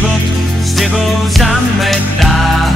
život s tebou zametá.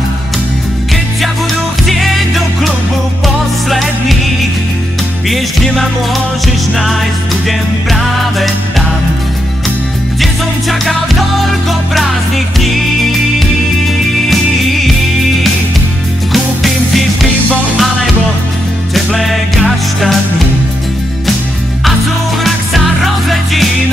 Keď ťa budú chcieť do klubu posledných Vieš, kde ma môžeš nájsť, budem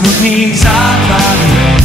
smutných základiek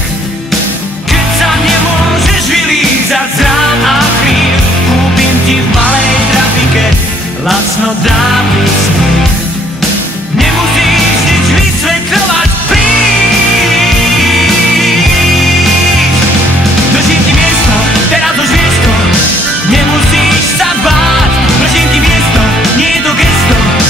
Keď sa nemôžeš vylízať z rán a chrív Kúpim ti v malej trafike lacno dávny smiech